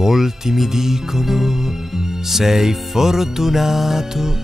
Molti mi dicono sei fortunato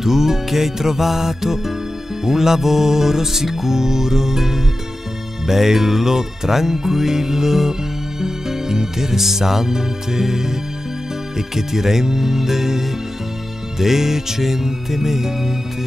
tu che hai trovato un lavoro sicuro, bello, tranquillo, interessante e che ti rende decentemente.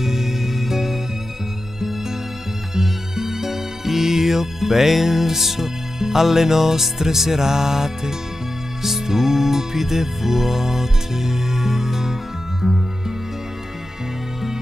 Io penso alle nostre serate stupide e vuote.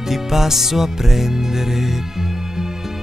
Ti passo a prendere,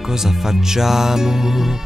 cosa facciamo?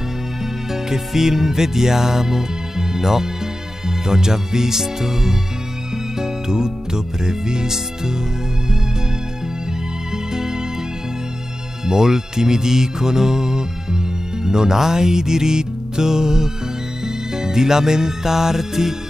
Che film vediamo? No, l'ho già visto, tutto previsto. Molti mi dicono, non hai diritto di lamentarti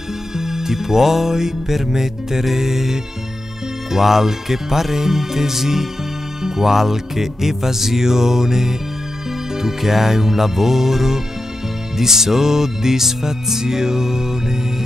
ti puoi permettere qualche parentesi, qualche evasione, tu che hai un lavoro di soddisfazione.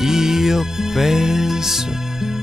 Io penso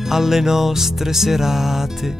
alle nostre serate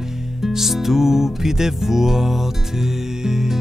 stupide e vuote.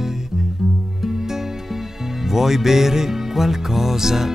Vuoi bere qualcosa.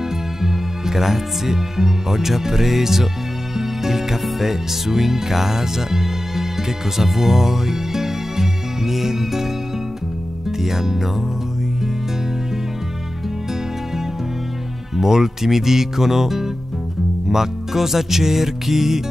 Grazie, ho già preso il caffè su in casa. Che cosa vuoi? Niente, ti annoi. Molti mi dicono, ma cosa cerchi?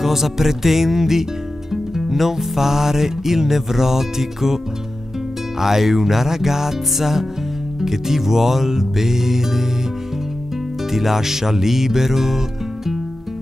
Cosa pretendi? Non fare il nevrotico. Hai una ragazza che ti vuol bene, ti lascia libero,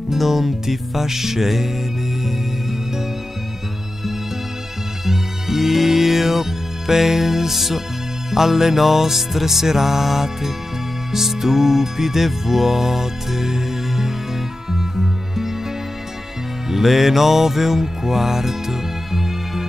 non ti fa scene. Io penso alle nostre serate stupide e vuote. Le nove e un quarto,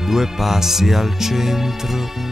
due passi al centro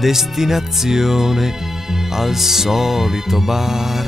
destinazione al solito bar,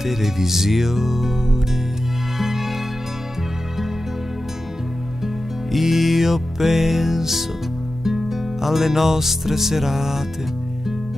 televisione. Io penso alle nostre serate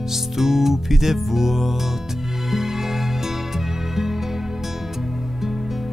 stupide e vuote.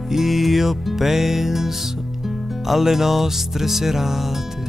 Io penso alle nostre serate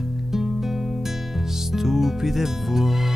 stupide e vuote.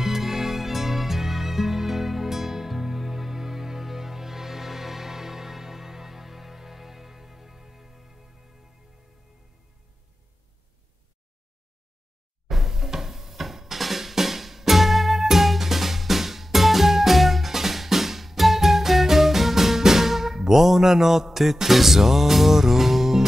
Buonanotte tesoro,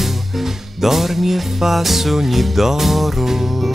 dormi e fa sogni d'oro.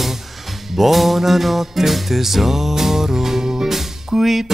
Buonanotte tesoro, qui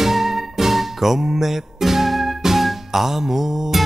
con me, amore.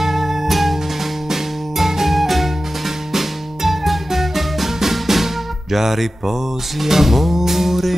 Già riposi amore,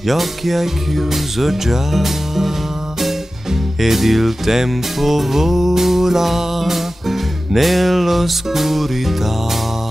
gli occhi hai chiuso già ed il tempo vola nell'oscurità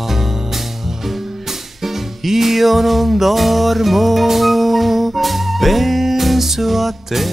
io non dormo, penso a te.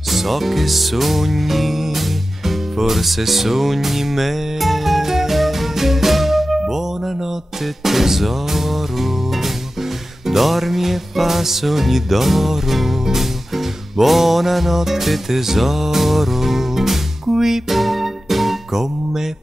So che sogni, forse sogni me. Buonanotte tesoro, dormi e fa sogni d'oro. Buonanotte tesoro, qui. Con me,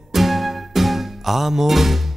amore.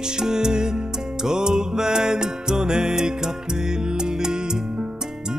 Felice col vento nei capelli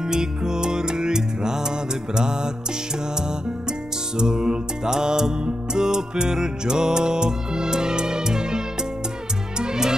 mi corri tra le braccia soltanto per gioco.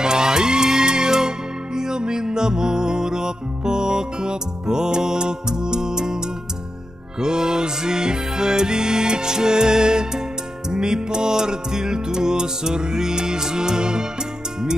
Ma io, io mi innamoro a poco a poco, così felice mi porti il tuo sorriso,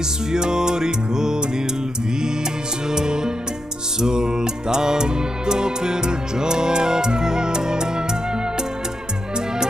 sfiori con il viso, soltanto per gioco.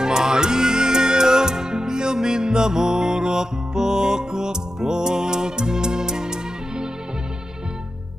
Ma io, io mi innamoro a poco a poco.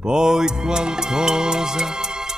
Poi qualcosa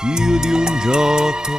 più di un gioco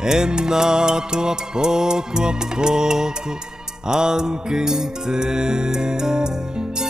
è nato a poco a poco anche in te.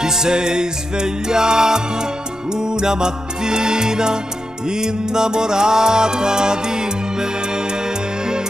Ti sei svegliata una mattina innamorata di me.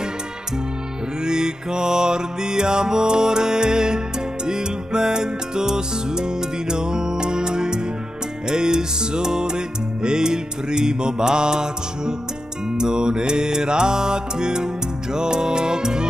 Ricordi amore il vento su di noi e il sole e il primo bacio non era che un gioco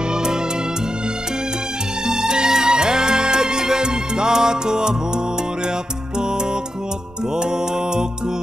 diventato amore a poco a poco.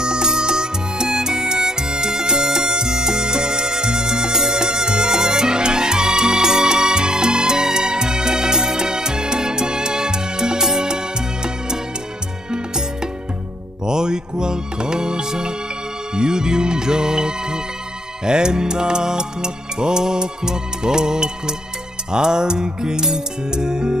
Nato a poco a poco anche in te.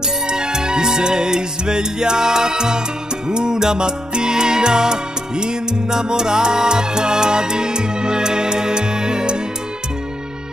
Ti sei svegliata una mattina innamorata di me,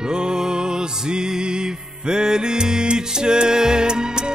così felice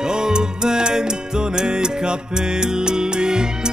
col vento nei capelli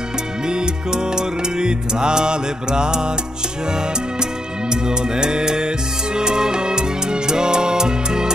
corri tra le braccia, non è solo un gioco,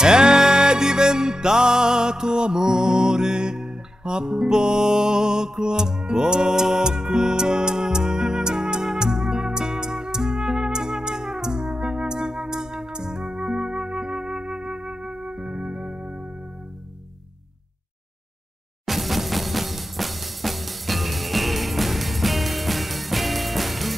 è diventato amore a poco a poco.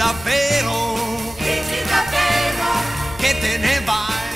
Davvero? Dici davvero? Che te ne vai?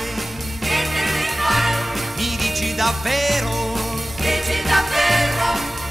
Che te ne vai? Mi dici davvero? Dici davvero?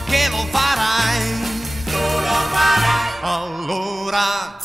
Che lo farai? Tu lo farai? Allora,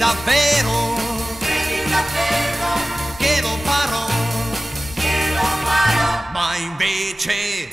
davvero, credi davvero, che lo farò, che lo farò, ma invece,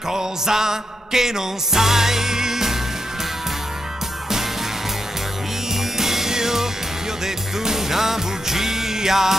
cosa che non sai. Io ti ho detto una bugia.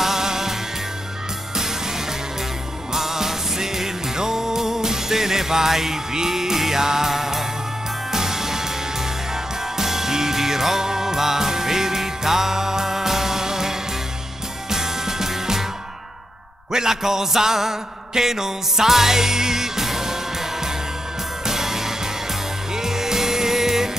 Ma se non te ne vai via, ti dirò la verità. Quella cosa che non sai.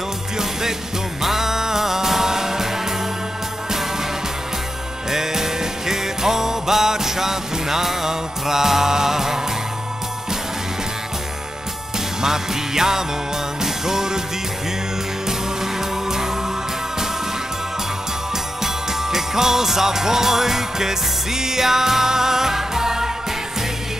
Non ti ho detto mai. È che ho baciato un'altra. Ma ti amo ancora di più. Che cosa vuoi che sia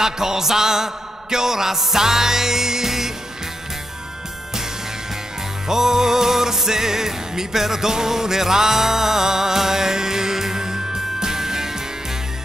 Quella cosa che ora sai. Forse mi perdonerai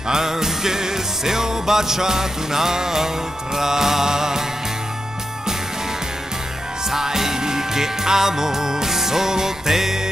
anche se ho baciato un'altra. Sai che amo solo te.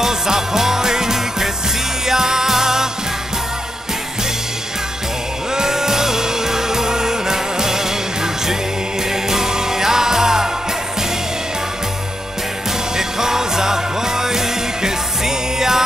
Cosa vuoi che sia? Cosa vuoi che sia?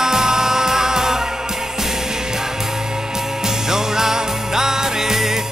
Non andare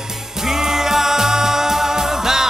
via da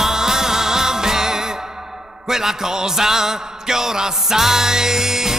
quella cosa che ora sai.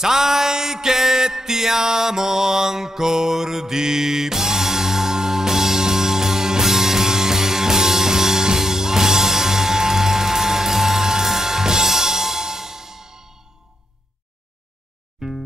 Sai che ti amo ancora di più.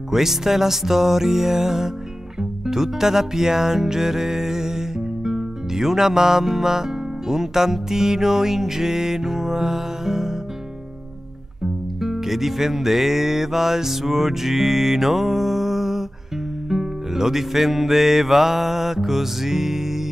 Questa è la storia tutta da piangere di una mamma un tantino ingenua che difendeva il suo Gino, lo difendeva così.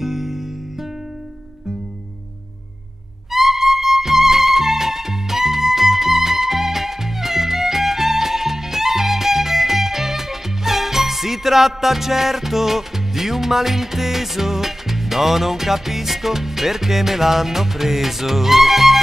Si tratta certo di un malinteso, no non capisco perché me l'hanno preso.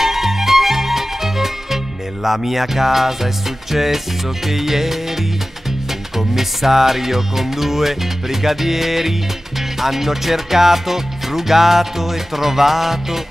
Nella mia casa è successo che ieri un commissario con due brigadieri hanno cercato, frugato e trovato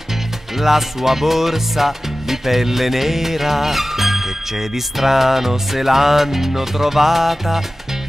la sua borsa di pelle nera. Che c'è di strano se l'hanno trovata?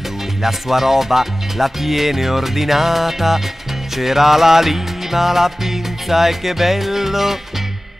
Lui la sua roba la tiene ordinata. C'era la lima, la pinza e che bello!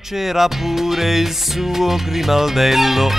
C'era pure il suo grimaldello.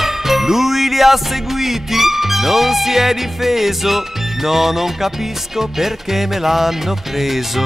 Lui li ha seguiti, non si è difeso. No, non capisco perché me l'hanno preso.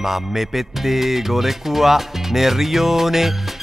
Mamme pettegole qua nel rione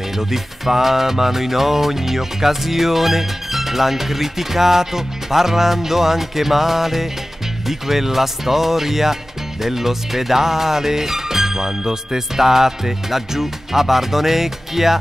me lo diffamano in ogni occasione. L'han criticato parlando anche male di quella storia dell'ospedale. Quando st'estate laggiù a Bardonecchia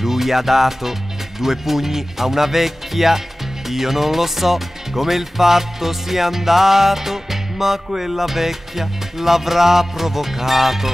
lui ha dato due pugni a una vecchia. Io non lo so come il fatto sia andato, ma quella vecchia l'avrà provocato.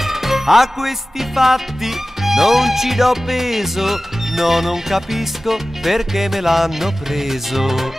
A questi fatti non ci do peso, no, non capisco perché me l'hanno preso.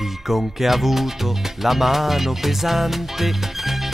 Dicon che ha avuto la mano pesante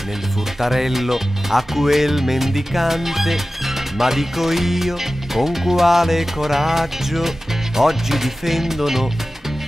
nel furtarello a quel mendicante, ma dico io con quale coraggio oggi difendono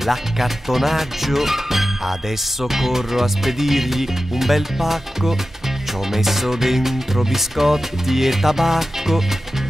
l'accattonaggio. Adesso corro a spedirgli un bel pacco, ci ho messo dentro biscotti e tabacco,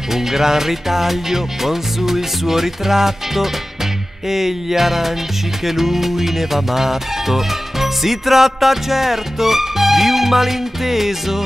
un gran ritaglio con su il suo ritratto e gli aranci che lui ne va matto. Si tratta certo di un malinteso,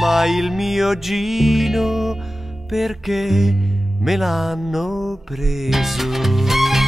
ma il mio Gino perché me l'hanno preso.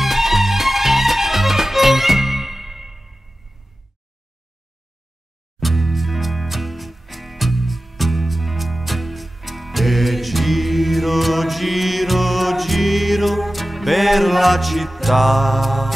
Per la città.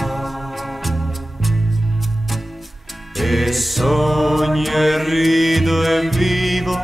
E sogno e rido e vivo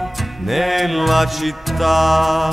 nella città.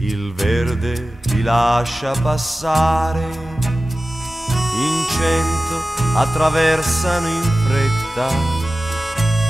Il verde ti lascia passare, in cento attraversano in fretta,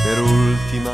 per ultima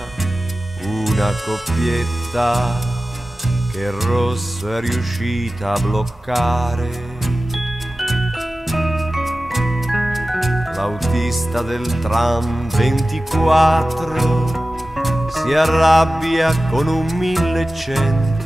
una coppietta che rosso è riuscita a bloccare. L'autista del tram 24 si arrabbia con un 1100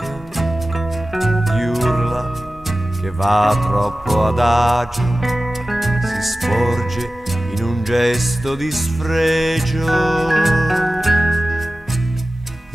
gli urla che va troppo adagio si sporge in un gesto di sfregio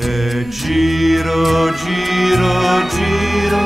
e giro, giro, giro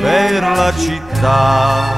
per la città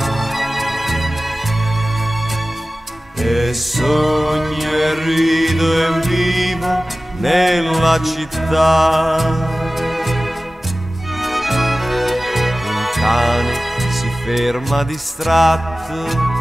e sogno e rido e vivo nella città. Un cane si ferma distratto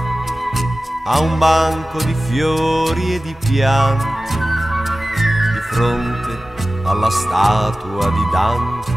a un banco di fiori e di pianti di fronte alla statua di Dante,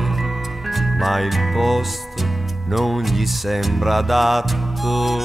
ma il posto non gli sembra adatto.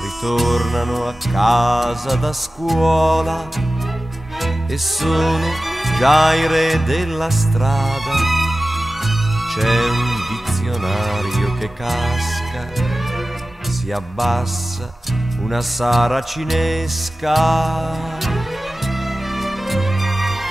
Ritornano a casa da scuola e sono già i re della strada. C'è un dizionario che casca, si abbassa una saracinesca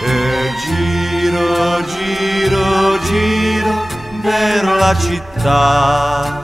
e giro, giro, giro per la città.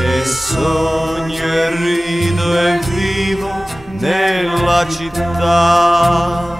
E sogno e rido e vivo nella città.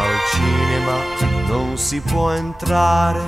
Al cinema non si può entrare,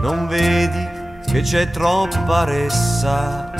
non vedi che c'è troppa ressa.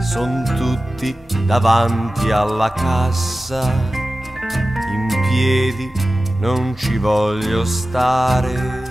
Son tutti davanti alla cassa in piedi non ci voglio stare.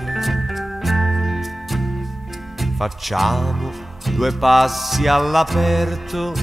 Facciamo due passi all'aperto,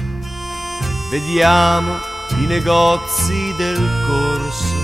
vediamo i negozi del corso,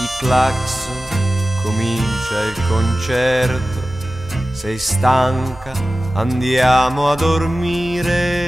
i clacson, comincia il concerto. Sei stanca, andiamo a dormire.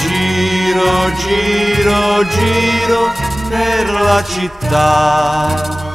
Giro, giro, giro per la città.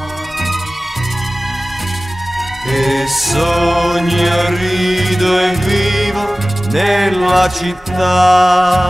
E sogno, rido e vivo nella città.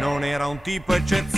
Non era un tipo eccezionale,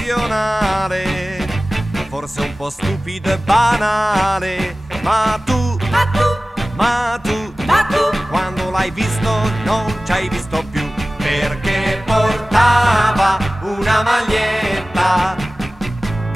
forse un po' stupido e banale, ma tu, Ma tu, ma tu, ma tu, quando l'hai visto non ci hai visto più, perché portava una maglietta,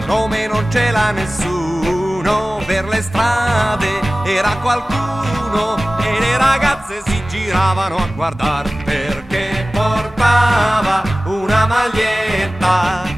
come non ce l'ha nessuno per le strade, era qualcuno e le ragazze si giravano a guardare, perché portava una maglietta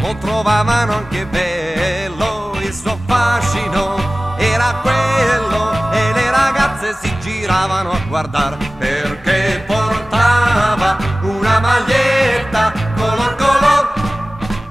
lo trovavano anche bello, il suo fascino. Era quello e le ragazze si giravano a guardare perché portava una maglietta color color,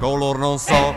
color non so,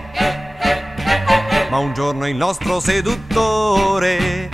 ma un giorno il nostro seduttore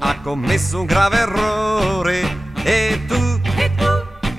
ha commesso un grave errore. E tu, e tu,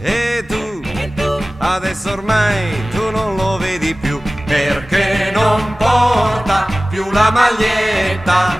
e tu, e tu, Adesso ormai tu non lo vedi più perché non porta più la maglietta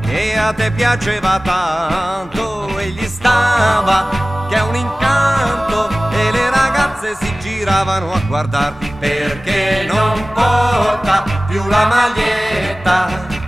che a te piaceva tanto e gli stava che è un incanto e le ragazze si giravano a guardare perché non porta più la maglietta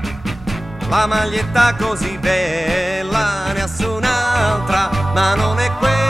la maglietta così bella, nessun'altra, ma non è quella.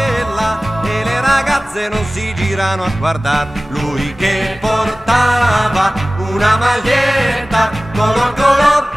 Ragazze non si girano a guardare. Lui che portava una maglietta, color color,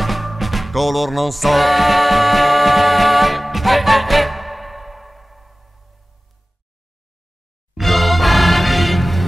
color non so.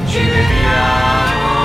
ci vediamo.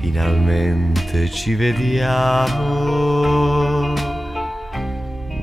Finalmente ci vediamo.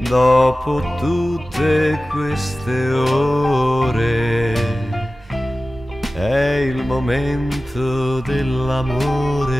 Dopo tutte queste ore è il momento dell'amore.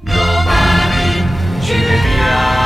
Domani ci vediamo.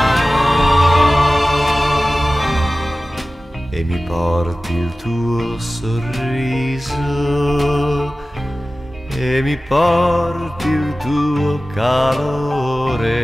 e mi porti il tuo sorriso e mi porti il tuo calore.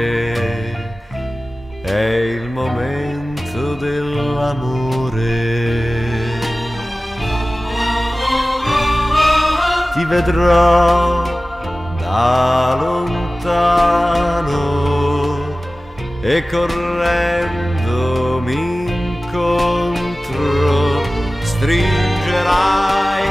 È il momento dell'amore. Ti vedrò da lontano e correndo mi incontro stringerai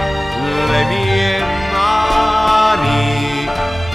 le mie mani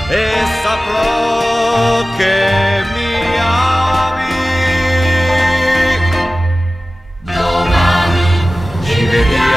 e saprò che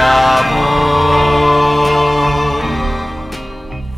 vediamo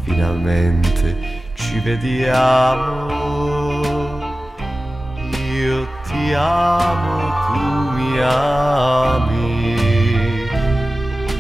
finalmente ci vediamo. Io ti amo tu mi ami.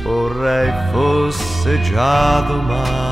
Vorrei fosse già domani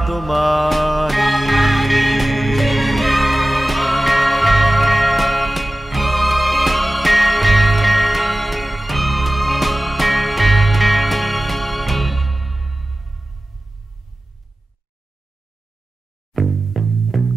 止まり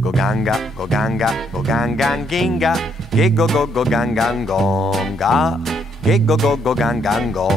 ゴガンガゴガンガゴガンガン銀河。ゲゴゴゴガンガンゴンガゲゴゴゴガンガンゴ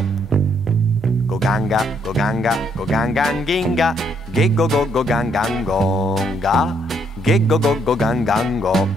ゴガン。ガゴガンガゴガンガン銀河。Ge go go go gangan gonga, ge go go go gangan go.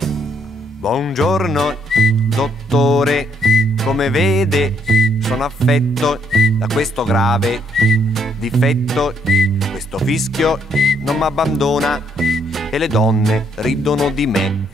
Buongiorno, dottore, come vede sono affetto da questo grave difetto, questo fischio non mi abbandona e le donne ridono di me.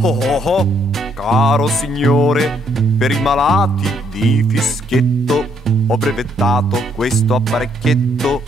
Oh oh oh, caro signore, per i malati di fischietto ho brevettato questo apparecchietto.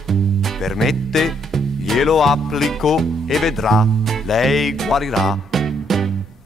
Permette, glielo applico e vedrà, lei guarirà.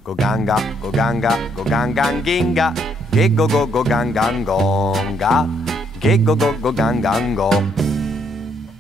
Goganga, goganga, gogangan ginga, che go go go gangan gonga, che go go go gangan go.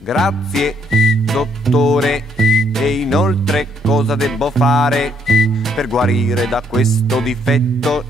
Grazie, dottore. E inoltre cosa devo fare per guarire da questo difetto?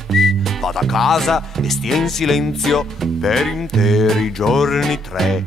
Vado a casa e stia in silenzio per interi giorni tre.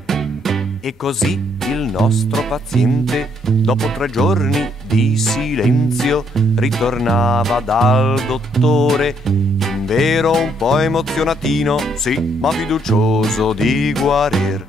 E così il nostro paziente, dopo tre giorni di silenzio, ritornava dal dottore, in vero un po' emozionatino, sì, ma fiducioso di guarir.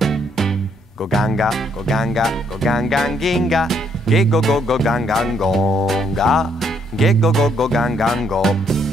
Goganga, goganga, gogangan ginga, che go go go gangan gonga, che go go go gangan go.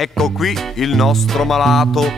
Ecco qui il nostro malato,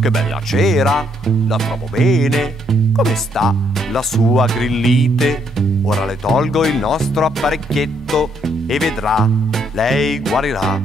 che bella cera, la trovo bene. Come sta la sua grillite? Ora le tolgo il nostro apparecchietto e vedrà, lei guarirà.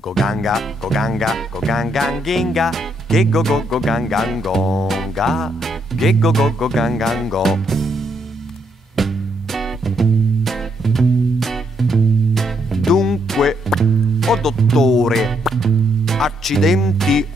Goganga, goganga, gogangan ginga, che go go go gangan gonga, che go go go gangan dottore, accidenti,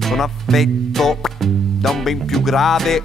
sono affetto da un ben più grave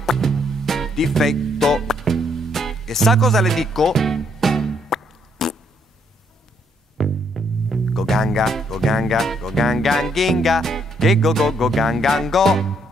difetto. E sa cosa le dico? Goganga, goganga, gogangan ginga, che go go go gangan go. E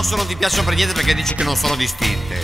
indosso non ti piacciono per niente perché dici che non sono distinte.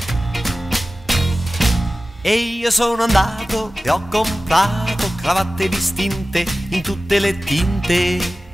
E io sono andato e ho comprato cravatte distinte in tutte le tinte.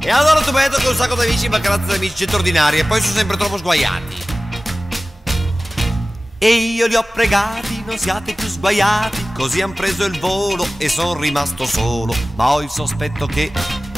E allora tu detto che un sacco di amici ma cravatte da amici gente ordinarie e poi sono sempre troppo sguaiati. E io li ho pregati, non siate più sguaiati, così han preso il volo e sono rimasto solo. Ma ho il sospetto che,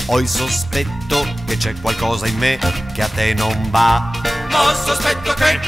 ho il sospetto che c'è qualcosa in me che a te non va. Ho il sospetto che,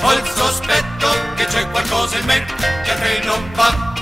ho il sospetto che c'è qualcosa in me che a te non va.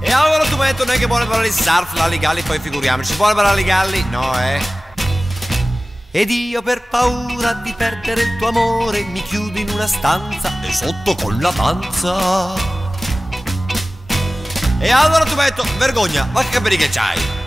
E allora tu mi hai detto è che vuole parlare di surf, la Galli, poi figuriamoci, vuole parlare di Galli? No, eh. Ed io per paura di perdere il tuo amore mi chiudo in una stanza e sotto con la danza. E allora tu detto, vergogna, ma che capelli che c'hai?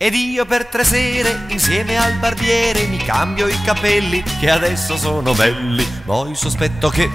Ed io per tre sere insieme al barbiere mi cambio i capelli che adesso sono belli. Ma ho il sospetto che,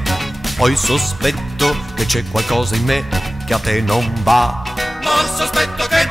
ho il sospetto che c'è qualcosa in me che a te non va. Ho il sospetto che,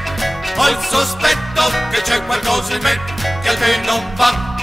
ho il sospetto che c'è qualcosa in me che a te non va.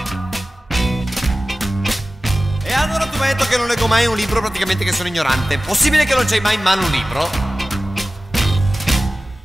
E allora tu detto che non leggo mai un libro, praticamente che sono ignorante. Possibile che non c'hai mai in mano un libro?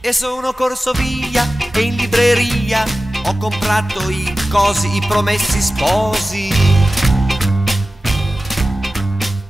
E sono corso via e in libreria ho comprato i cosi, i promessi sposi.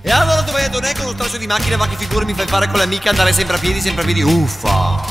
E allora detto non è che uno straccio di macchina, ma che figure mi fai fare con le amiche andare sempre a piedi, sempre a piedi, uffa.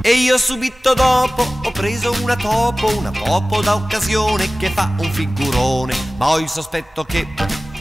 E io subito dopo ho preso una topo, una topo da occasione che fa un figurone. Ma ho il sospetto che,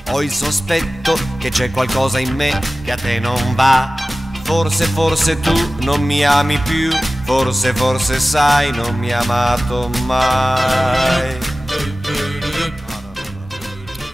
ho il sospetto che c'è qualcosa in me che a te non va. Forse, forse tu non mi ami più, forse, forse sai, non mi hai amato mai.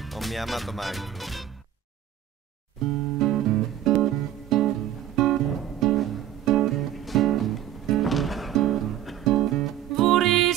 Non mi amato mai.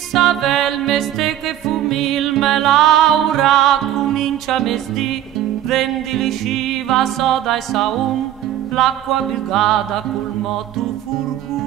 Savel meste che fu mil me laura comincia mesdi vendi li sciva soda e saun l'acqua bugada col motu furgu.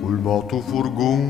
Col motu furgun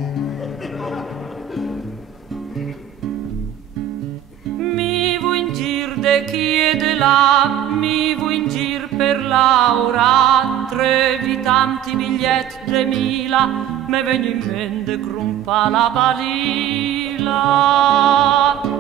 Mi vu in gir de chi è de là mi vu in gir per Laura trevi tanti biglietti de mila me vegno in mente crumpa la balila. La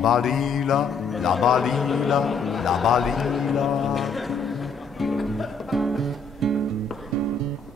balila, la balila, la balila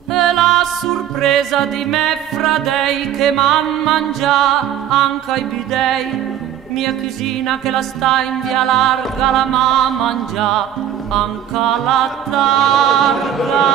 E la sorpresa di me fradei che m'han mangià anche ai bidei. Mia cugina che la sta in via larga la m'ha mangià anche la targa.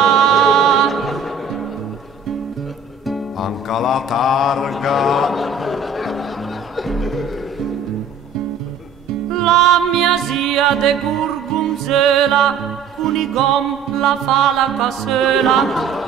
Anche la targa La mia zia de Gurgunzela Cunigom la fa la casela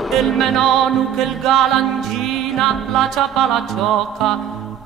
El menonu che il galangina La ciapa la cioca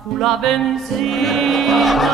Cu la benzina.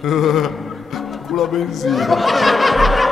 Con la benzina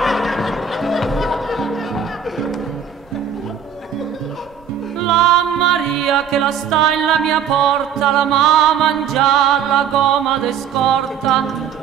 La Maria che la sta in la mia porta La ma mangia la goma de scorta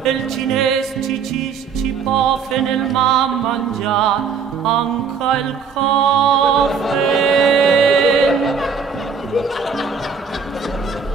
E il cines ci ci ci pofe nel ma mangia Anche il cofe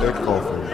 del cofre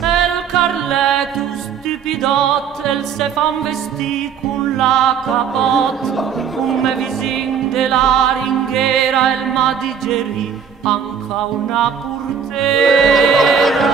El Carletus stupidot, el se fan vesti con la capote un me visin de la ringuera el ma digerì anca una portera.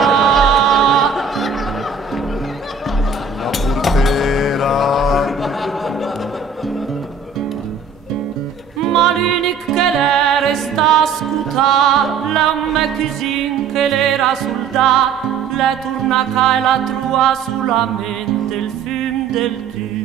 La portera. Ma l'unic che l'è resta a scutar l'è un me cusin che l'era sul da l'è turna ca e la trua sulla mente il fum del tuo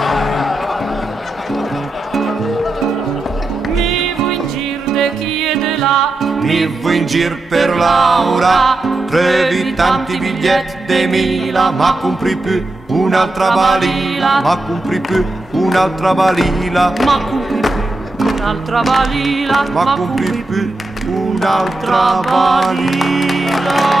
mi vu in gir de chi è de là, Mi fu in gir per Laura. Trevi tanti biglietti de mila Ma compri più un'altra balila. Ma compri più un'altra balila. Ma compri più un'altra valila, Ma compri più un'altra balila